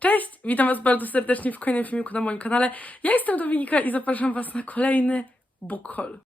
Cześć! Witam Was bardzo serdecznie w kolejnym filmiku na moim kanale. Ja jestem Dominika i zapraszam Was na kolejny book haul.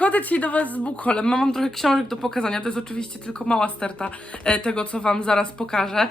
Przychodzę dzisiaj do Was z book haulem. Mam wam trochę książek do pokazania. To jest oczywiście tylko mała sterta e, tego, co Wam zaraz pokażę.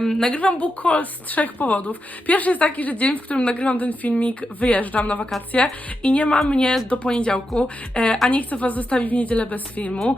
Nagrywam book haul z trzech powodów. Pierwszy jest taki, że dzień, w którym nagrywam ten filmik, wyjeżdżam na wakacje i nie ma mnie do poniedziałku, e, a nie chcę Was zostawić w niedzielę bez filmu,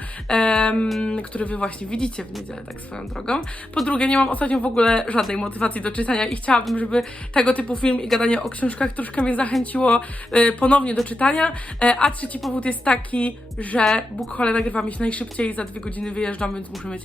który Wy właśnie widzicie w niedzielę, tak swoją drogą. Po drugie, nie mam ostatnio w ogóle żadnej motywacji do czytania i chciałabym, żeby tego typu film i gadanie o książkach troszkę mnie zachęciło e, ponownie do czytania. A trzeci powód jest taki, że book haule nagrywam już najszybciej, za dwie godziny wyjeżdżam, więc muszę mieć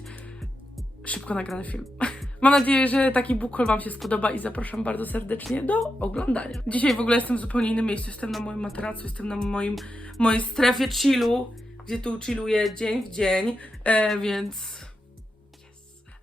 szybko nagrany film. Mam nadzieję, że taki book haul Wam się spodoba i zapraszam bardzo serdecznie do oglądania. Dzisiaj w ogóle jestem w zupełnie innym miejscu. Jestem na moim materacu, jestem na moim, mojej strefie chillu, gdzie tu chilluję dzień w dzień, e, więc...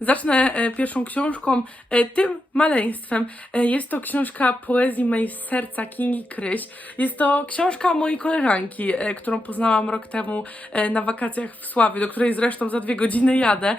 Zacznę e, pierwszą książką, e, tym maleństwem. E, jest to książka poezji mej serca Kingi Kryś. Jest to książka mojej koleżanki, e, którą poznałam rok temu e, na wakacjach w Sławie, do której zresztą za dwie godziny jadę.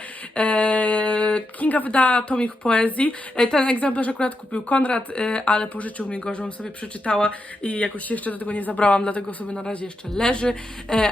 Kinga wydała tomik poezji. Ten egzemplarz akurat kupił Konrad, ale pożyczył mi go, żebym sobie przeczytała i jakoś jeszcze do tego nie zabrałam, dlatego sobie na razie jeszcze leży.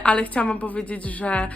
Ale chciałam wam powiedzieć, że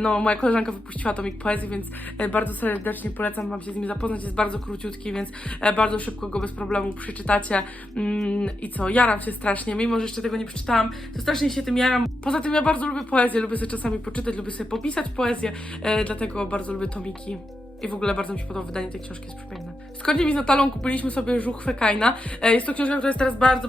no, moja koleżanka wypuściła tomik poezji, więc bardzo serdecznie polecam wam się z nim zapoznać. Jest bardzo króciutki, więc e, bardzo szybko go bez problemu przeczytacie. Mm, I co, jaram się strasznie, mimo że jeszcze tego nie przeczytałam, to strasznie się tym jaram. Poza tym ja bardzo lubię poezję, lubię sobie czasami poczytać, lubię sobie popisać poezję, e, dlatego bardzo lubię tomiki. I w ogóle bardzo mi się podoba wydanie tej książki, jest przepiękne. Zgodnie mi z Natalą kupiliśmy sobie Żuchwę Kaina. E, Jest to książka, która jest teraz bardzo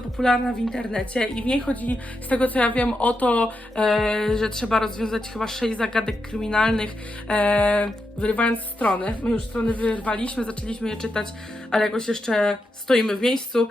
popularna w internecie i w niej chodzi, z tego co ja wiem, o to, e, że trzeba rozwiązać chyba sześć zagadek kryminalnych, e, wyrywając strony. My już strony wyrwaliśmy, zaczęliśmy je czytać, ale jakoś jeszcze stoimy w miejscu,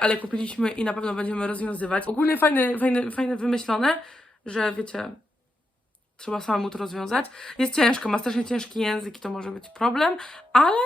ale kupiliśmy i na pewno będziemy rozwiązywać. Ogólnie fajne, fajne, fajne wymyślone, że wiecie, trzeba samemu to rozwiązać. Jest ciężko, ma strasznie ciężki język i to może być problem, ale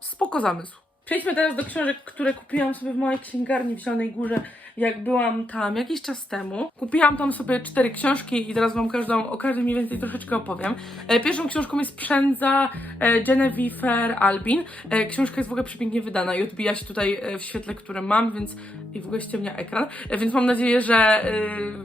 spoko zamysł. Przejdźmy teraz do książek, które kupiłam sobie w mojej księgarni w Zielonej Górze, jak byłam tam jakiś czas temu. Kupiłam tam sobie cztery książki i teraz wam każdą, o każdej mniej więcej troszeczkę opowiem. E, Pierwszą książką jest Przędza e, Genevieve Albin. E, Książka jest w ogóle przepięknie wydana i odbija się tutaj e, w świetle, które mam, więc i w ogóle ściemnia ekran, e, więc mam nadzieję, że e,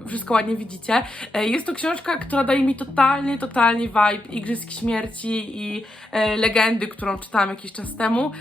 wszystko ładnie widzicie. E, Jest to książka, która daje mi totalnie, totalnie vibe Igrzysk Śmierci i e, Legendy, którą czytałam jakiś czas temu.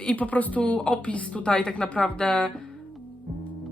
I po prostu opis tutaj tak naprawdę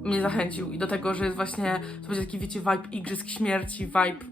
mnie zachęcił i do tego, że jest właśnie, to będzie taki, wiecie, vibe Igrzysk Śmierci, vibe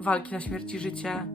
walki na śmierć i życie.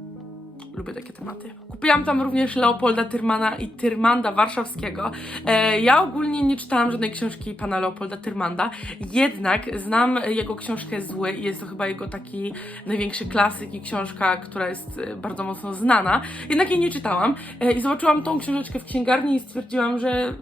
Lubię takie tematy. Kupiłam tam również Leopolda Tyrmana i Tyrmanda Warszawskiego. E, ja ogólnie nie czytałam żadnej książki pana Leopolda Tyrmanda, jednak znam jego książkę Zły i jest to chyba jego taki największy klasyk i książka, która jest e, bardzo mocno znana. Jednak jej nie czytałam e, i zobaczyłam tą książeczkę w księgarni i stwierdziłam, że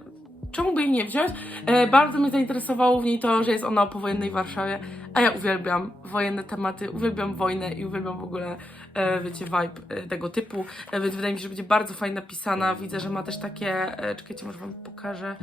czemu by jej nie wziąć? E, bardzo mnie zainteresowało w niej to, że jest ona o powojennej Warszawie, a ja uwielbiam wojenne tematy, uwielbiam wojnę i uwielbiam w ogóle, e, wiecie, vibe e, tego typu, e, więc wydaje mi się, że będzie bardzo fajnie napisana. Widzę, że ma też takie, czekajcie, może wam pokażę,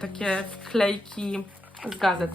takie wklejki z gazet.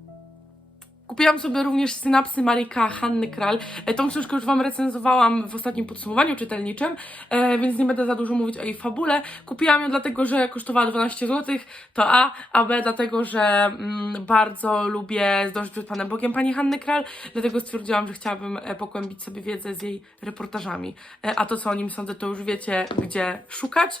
Kupiłam sobie również synapsy Marika Hanny Kral. E, Tą książkę już Wam recenzowałam w ostatnim podsumowaniu czytelniczym, e, więc nie będę za dużo mówić o jej fabule. Kupiłam ją dlatego, że kosztowała 12 zł, to A, a B dlatego, że mm, bardzo lubię zdążyć przed Panem Bogiem pani Hanny Kral, dlatego stwierdziłam, że chciałabym e, pogłębić sobie wiedzę z jej reportażami. A to, co o nim sądzę, to już wiecie, gdzie szukać.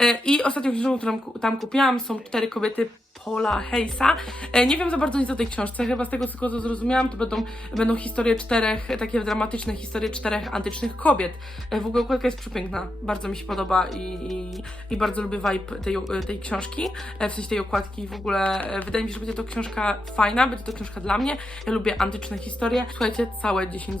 I ostatnią książką, którą tam kupiłam, są cztery kobiety Paula Hayesa. E, Nie wiem za bardzo nic o tej książce, chyba z tego tylko co zrozumiałam, to będą, będą historie czterech, takie dramatyczne historie czterech antycznych kobiet. E, W ogóle okładka jest przepiękna, bardzo mi się podoba i, i, i bardzo lubię vibe tej, e, tej książki, w sensie tej okładki w ogóle. Wydaje mi się, że będzie to książka fajna, będzie to książka dla mnie. Ja lubię antyczne historie. Słuchajcie, całe 10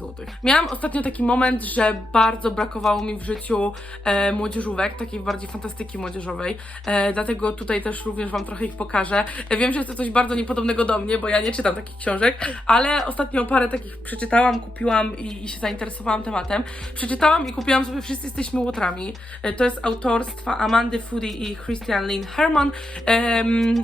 zł. Miałam ostatnio taki moment, że bardzo brakowało mi w życiu e, młodzieżówek, takiej bardziej fantastyki młodzieżowej, e, dlatego tutaj też również Wam trochę ich pokażę. Wiem, że jest to coś bardzo niepodobnego do mnie, bo ja nie czytam takich książek, ale ostatnio parę takich przeczytałam, kupiłam i, i się zainteresowałam tematem. Przeczytałam i kupiłam sobie Wszyscy jesteśmy łotrami. E, To jest autorstwa Amandy Foody i Christian Lynn Herman. Em,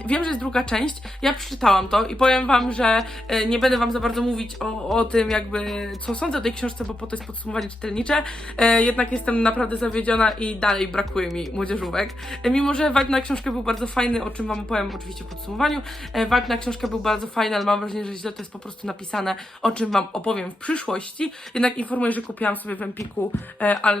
wiem, że jest druga część. Ja przeczytałam to i powiem wam, że e, nie będę wam za bardzo mówić o, o tym, jakby co sądzę o tej książce, bo po to jest podsumowanie czytelnicze. E, jednak jestem naprawdę zawiedziona i dalej brakuje mi młodzieżówek. Mimo, że vibe na książkę był bardzo fajny, o czym wam opowiem oczywiście w podsumowaniu. Vibe na książkę był bardzo fajny, ale mam wrażenie, że źle to jest po prostu napisane, o czym wam opowiem w przyszłości. Jednak informuję, że kupiłam sobie w Empiku, e, ale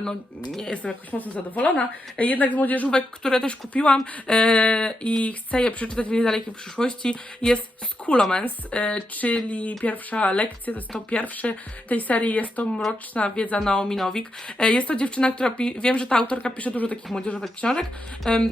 no nie jestem jakoś mocno zadowolona. E, jednak z młodzieżówek, które też kupiłam e, i chcę je przeczytać w niedalekiej przyszłości, jest Schoolomance, czyli pierwsza lekcja, to jest to pierwszy tej serii, jest to Mroczna Wiedza Naomi Nowik. Jest to dziewczyna, która, wiem, że ta autorka pisze dużo takich młodzieżowych książek.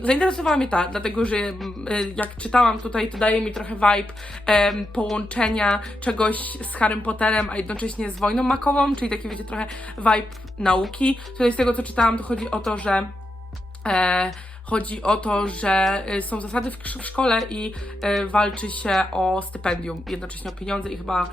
Zainteresowała mnie ta, dlatego że mm, jak czytałam tutaj, to daje mi trochę vibe połączenia czegoś z Harrym Potterem, a jednocześnie z Wojną Makową, czyli taki, wiecie, trochę vibe nauki. Tutaj z tego, co czytałam, to chodzi o to, że E, chodzi o to, że e, są zasady w, w szkole i e, walczy się o stypendium, jednocześnie o pieniądze i chyba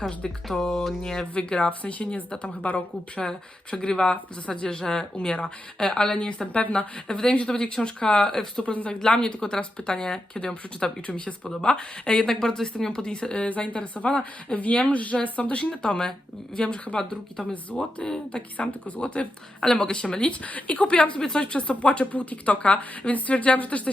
każdy, kto nie wygra, w sensie nie zda tam chyba roku, prze, przegrywa w zasadzie, że umiera. E, ale nie jestem pewna. E, wydaje mi się, że to będzie książka e, w 100% dla mnie, tylko teraz pytanie, kiedy ją przeczytam i czy mi się spodoba. E, jednak bardzo jestem nią e, zainteresowana. Wiem, że są też inne tomy. Wiem, że chyba drugi tom jest złoty, taki sam, tylko złoty, ale mogę się mylić. I kupiłam sobie coś, przez co płaczę pół TikToka, więc stwierdziłam, że też chcę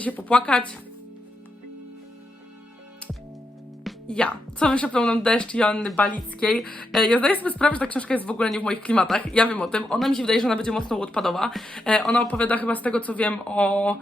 się popłakać. Ja, co wyszepnął nam deszcz Joanny Balickiej. E, Ja zdaję sobie sprawę, że ta książka jest w ogóle nie w moich klimatach. Ja wiem o tym. Ona mi się wydaje, że ona będzie mocno łotpadowa. E, Ona opowiada chyba z tego, co wiem o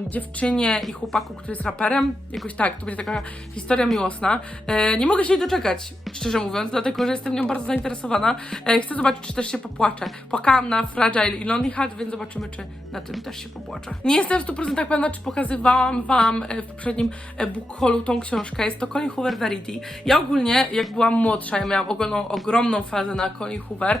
dziewczynie i chłopaku, który jest raperem. Jakoś tak, to będzie taka historia miłosna. E, nie mogę się jej doczekać, szczerze mówiąc, dlatego, że jestem nią bardzo zainteresowana. E, chcę zobaczyć, czy też się popłaczę. Płakałam na Fragile i Lonely Heart, więc zobaczymy, czy na tym też się popłaczę. Nie jestem w 100% pewna, czy pokazywałam Wam e, w poprzednim book tą książkę. Jest to Colin Hoover Verity. Ja ogólnie, jak byłam młodsza, ja miałam ogromną, ogromną fazę na Colin Hoover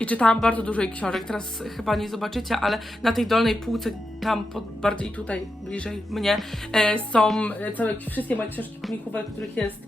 i czytałam bardzo dużo jej książek. Teraz chyba nie zobaczycie, ale na tej dolnej półce, tam bardziej tutaj, bliżej mnie, e, są e, całe, wszystkie moje książki których jest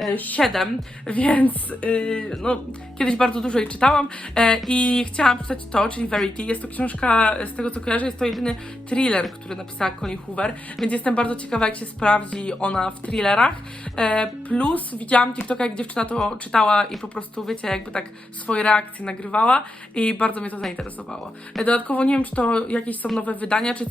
e, siedem, więc y, no, kiedyś bardzo dużo jej czytałam e, i chciałam przeczytać to, czyli Verity. Jest to książka, z tego co kojarzę, jest to jedyny thriller, który napisała Colin Hoover, więc jestem bardzo ciekawa, jak się sprawdzi ona w thrillerach. E, plus widziałam TikToka, jak dziewczyna to czytała i po prostu, wiecie, jakby tak swoje reakcje nagrywała i bardzo mnie to zainteresowało. E, dodatkowo nie wiem, czy to jakieś są nowe wydania, czy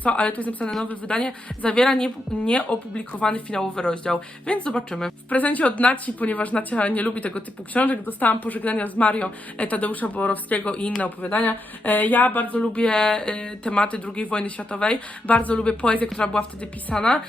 co, ale tu jest napisane nowe wydanie, zawiera nie, nieopublikowany finałowy rozdział, więc zobaczymy. W prezencie od Ponieważ Nacia nie lubi tego typu książek, dostałam pożegnania z Marią e, Tadeusza Borowskiego i inne opowiadania. E, Ja bardzo lubię e, tematy II wojny światowej, bardzo lubię poezję, która była wtedy pisana.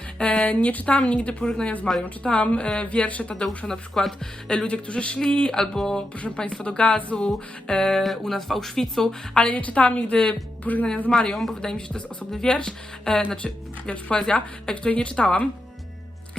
Nie czytałam nigdy pożegnania z Marią, czytałam wiersze Tadeusza, na przykład Ludzie, którzy szli, albo Proszę Państwa do gazu, u nas w Auschwitzu, ale nie czytałam nigdy pożegnania z Marią, bo wydaje mi się, że to jest osobny wiersz, znaczy wiersz, poezja, której nie czytałam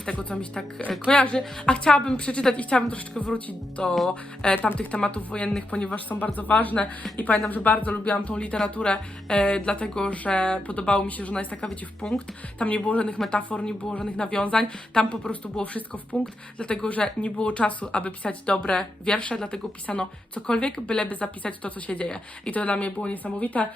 z tego, co mi się tak e, kojarzy, a chciałabym przeczytać i chciałabym troszeczkę wrócić do e, tamtych tematów wojennych, ponieważ są bardzo ważne i pamiętam, że bardzo lubiłam tą literaturę, e, dlatego, że podobało mi się, że ona jest taka, wiecie, w punkt. Tam nie było żadnych metafor, nie było żadnych nawiązań, tam po prostu było wszystko w punkt, dlatego, że nie było czasu, aby pisać dobre wiersze, dlatego pisano cokolwiek, byleby zapisać to, co się dzieje. I to dla mnie było niesamowite,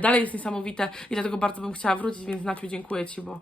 dalej jest niesamowite i dlatego bardzo bym chciała wrócić, więc Naciu, dziękuję Ci, bo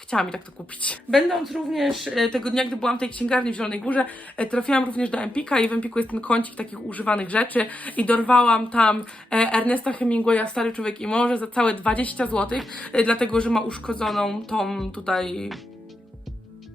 Chciałam mi tak to kupić. Będąc również e, tego dnia, gdy byłam w tej księgarni w Zielonej Górze, e, trafiłam również do Empika i w Empiku jest ten kącik takich używanych rzeczy i dorwałam tam e, Ernesta Hemingwaya Stary Człowiek i Morze za całe 20 zł, dlatego, że ma uszkodzoną tą tutaj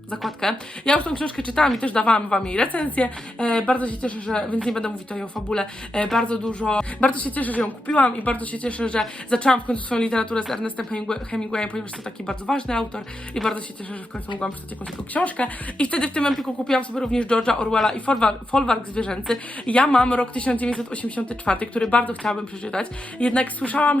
zakładkę. Ja już tą książkę czytałam i też dawałam wam jej recenzję. E, bardzo się cieszę, że, więc nie będę mówić o fabule, e, bardzo dużo, bardzo się cieszę, że ją kupiłam i bardzo się cieszę, że zaczęłam w końcu swoją literaturę z Ernestem Hemingway- Hemingwayem, ponieważ to taki bardzo ważny autor i bardzo się cieszę, że w końcu mogłam przeczytać jakąś jego książkę. I wtedy w tym empiku kupiłam sobie również George'a Orwella i Folwark Zwierzęcy. Ja mam rok 1984, który bardzo chciałabym przeczytać, jednak słyszałam,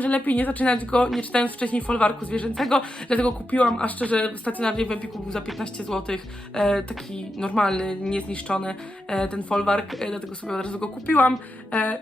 że lepiej nie zaczynać go, nie czytając wcześniej Folwarku Zwierzęcego, dlatego kupiłam, a szczerze stacjonarnie w empiku był za 15 zł, zł, e, taki normalny, niezniszczony e, ten folwark, e, dlatego sobie od razu go kupiłam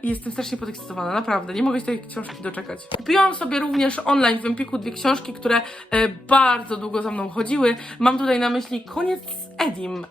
i jestem strasznie podekscytowana, naprawdę, nie mogę się tej książki doczekać. Kupiłam sobie również online w Empiku dwie książki, które bardzo długo za mną chodziły. Mam tutaj na myśli Koniec z Edim.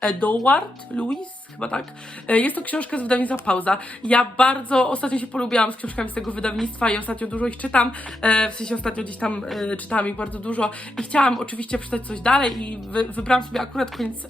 Edward Louis, chyba tak. E, Jest to książka z wydawnictwa Pauza. Ja bardzo ostatnio się polubiłam z książkami z tego wydawnictwa i ostatnio dużo ich czytam. E, W sensie ostatnio gdzieś tam e, czytałam ich bardzo dużo i chciałam oczywiście przeczytać coś dalej i wy, wybrałam sobie akurat koniec z.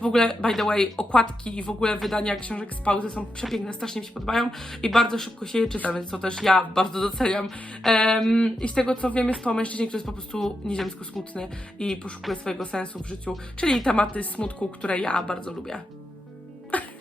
W ogóle, by the way, okładki i w ogóle wydania książek z Pauzy są przepiękne, strasznie mi się podobają i bardzo szybko się je czyta, więc to też ja bardzo doceniam. Em, I z tego co wiem, jest to o mężczyźnie, który jest po prostu nieziemsko smutny i poszukuje swojego sensu w życiu, czyli tematy smutku, które ja bardzo lubię.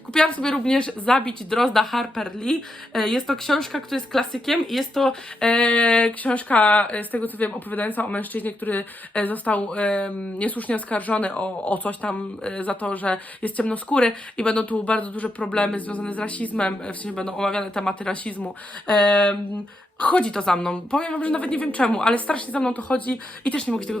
Kupiłam sobie również Zabić Drozda Harper Lee. E, Jest to książka, która jest klasykiem i jest to e, książka, e, z tego co wiem, opowiadająca o mężczyźnie, który e, został e, niesłusznie oskarżony o, o coś tam e, za to, że jest ciemnoskóry i będą tu bardzo duże problemy związane z rasizmem, e, w sensie będą omawiane tematy rasizmu. Em, Chodzi to za mną. Powiem wam, że nawet nie wiem czemu, ale strasznie za mną to chodzi i też nie mogę się tego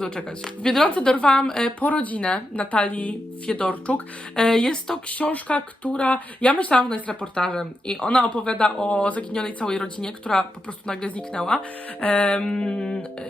doczekać. W Biedronce dorwałam e, Porodzinę Natalii Fiedorczuk. E, jest to książka, która... Ja myślałam, że ona jest reportażem i ona opowiada o zaginionej całej rodzinie, która po prostu nagle zniknęła.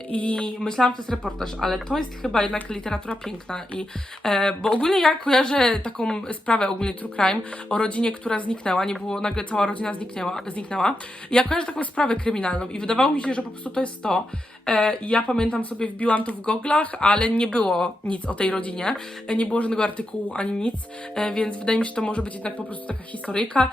I myślałam, że to jest reportaż, ale to jest chyba jednak literatura piękna i... E, bo ogólnie ja kojarzę taką sprawę, ogólnie true crime, o rodzinie, która zniknęła, nie było, nagle cała rodzina zniknęła, zniknęła. Ja kojarzę taką sprawę kryminalną i wydawało mi się, że po prostu to jest to. E, ja pamiętam sobie, wbiłam to w goglach, ale nie było nic o tej rodzinie, e, nie było żadnego artykułu ani nic, e, więc wydaje mi się, że to może być jednak po prostu taka historyjka.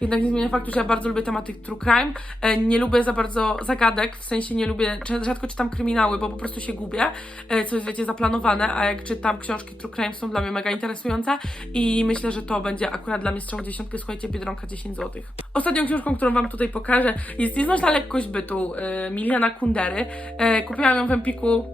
Jednak nie zmienia faktu, że ja bardzo lubię tematy true crime, nie lubię za bardzo zagadek, w sensie nie lubię, rzadko czytam kryminały, bo po prostu się gubię, co jest, wiecie, zaplanowane, a jak czytam książki true crime są dla mnie mega interesujące i myślę, że to będzie akurat dla mnie strzał w dziesiątkę, słuchajcie, Biedronka 10 zł. Ostatnią książką, którą wam tutaj pokażę jest Nieznośna lekkość bytu e, Miliana Kundery. E, kupiłam ją w Empiku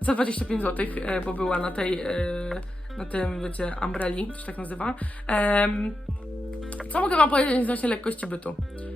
za 25 zł, e, bo była na tej, e, na tym, wiecie, umbrelli, to się tak nazywa. Co mogę wam powiedzieć odnośnie lekkości bytu?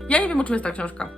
Ja nie wiem, o czym jest ta książka.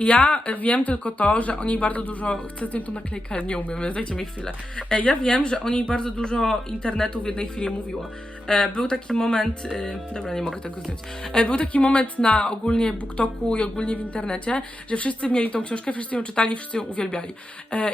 Ja wiem tylko to, że o niej bardzo dużo. Chcę zdjąć tą naklejkę, ale nie umiem, więc dajcie mi chwilę. E, Ja wiem, że o niej bardzo dużo internetu w jednej chwili mówiło. E, Był taki moment. e, Dobra, nie mogę tego zdjąć. Był taki moment na ogólnie BookToku i ogólnie w internecie, że wszyscy mieli tą książkę, wszyscy ją czytali, wszyscy ją uwielbiali.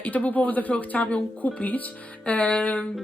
I to był powód, dla którego chciałam ją kupić.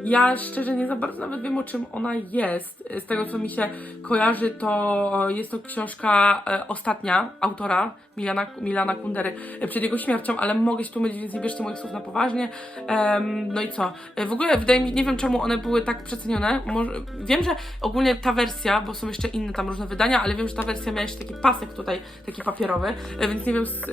Ja szczerze nie za bardzo nawet wiem, o czym ona jest. Z tego, co mi się kojarzy, to jest to książka ostatnia autora, Milana, Milana Kundery, e, przed jego śmiercią, ale mogę się tu mylić, więc nie bierzcie moich słów na poważnie. Em, no i co? E, W ogóle wydaje mi nie wiem czemu one były tak przecenione. Może, wiem, że ogólnie ta wersja, bo są jeszcze inne tam różne wydania, ale wiem, że ta wersja miała jeszcze taki pasek tutaj, taki papierowy, e, więc nie wiem z,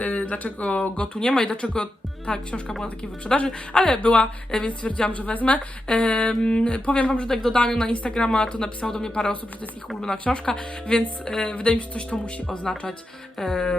dlaczego go tu nie ma i dlaczego ta książka była na takiej wyprzedaży, ale była, więc stwierdziłam, że wezmę. Em, powiem wam, że jak dodałam ją na Instagrama, to napisało do mnie parę osób, że to jest ich ulubiona książka, więc e, wydaje mi się, że coś to musi oznaczać,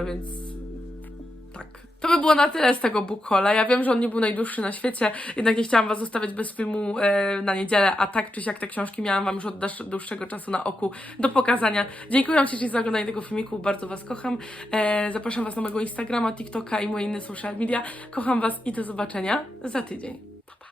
więc tak. To by było na tyle z tego haulla. Ja wiem, że on nie był najdłuższy na świecie, jednak nie chciałam Was zostawiać bez filmu e, na niedzielę, a tak czy siak te książki miałam Wam już od dłuższego czasu na oku do pokazania. Dziękuję ślicznie za oglądanie tego filmiku, bardzo Was kocham. E, zapraszam Was na mojego Instagrama, TikToka i moje inne social media. Kocham Was i do zobaczenia za tydzień.